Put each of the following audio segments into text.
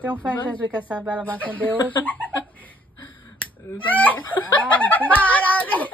Tem um fé em Jesus que essa vela vai acender hoje. Para! né?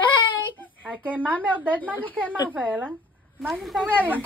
vai queimar meu dedo, mas não queima a vela. Mas não tá queimando.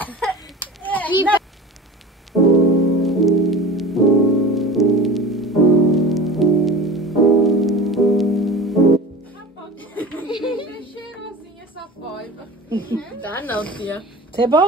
Dá não, tia. Quebra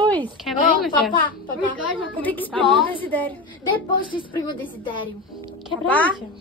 aí, Ó, minha filha. papá, papá. Eu tenho que exprimir o desidério. Depois tu exprime o desidério. Quebra filha.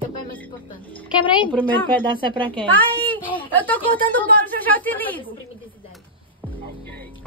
Também é mais importante. Quebra aí. O primeiro pedaço é pra quem? Eu tô cortando o bolo, já já te ligo.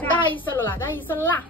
Dá aí o celular, dá aí o celular.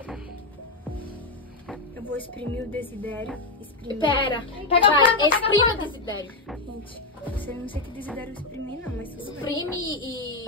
Eu vou exprimir o desidério. Exprimir. Pera. Vai, exprime o desidério. Gente, você não sei que desidério eu exprimir, não, mas. Exprime e...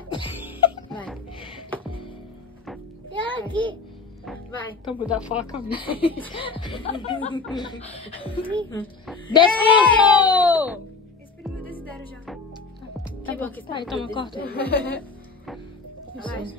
Espera. Vai. aqui. Vai. Então vou dar faca. Desculpa! Exprimi o desidério já. Que bom que Tá, aí toma, corta. Vai.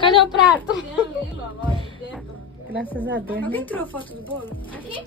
Cadê o prato? Graças a Deus. né? Alguém tirou foto do bolo?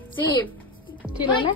Sim. Tirou, né?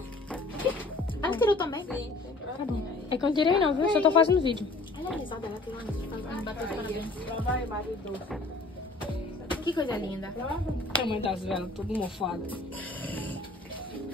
Ela tirou também? Tá bom. É que eu não tirei não, viu? Só tô fazendo vídeo. Ela é risada, ela tirou antes de fazer- me bater os parabéns. Que coisa linda. Tamanho das velas, tudo mofado.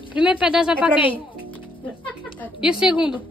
Primeiro pedaço é pra, pra quem? E o segundo?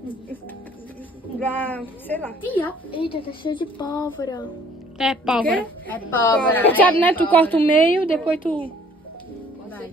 Pra, sei lá. Tia. Eita, tá cheio de pólvora. É pólvora. É pólvora. Tu sabe, né? Tu corta o meio, depois tu...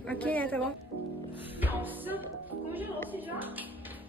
Aqui é, tá bom?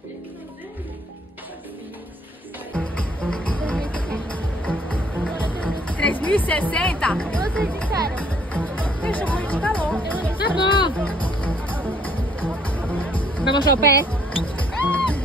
Três mil e sessenta? Vocês disseram. Deixa muito de calor. Tá bom. Vai mostrar o pé?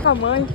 Tamanho.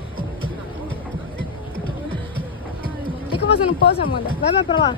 Fica fazendo pose, Amanda. Vai mais pra lá.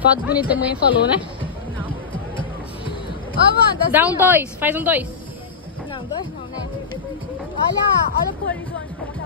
Foto bonita, a mãe falou, né? Ô, Amanda. Dá um dois, faz um dois. Não, dois não, né? Olha, olha pro horizonte como. Tá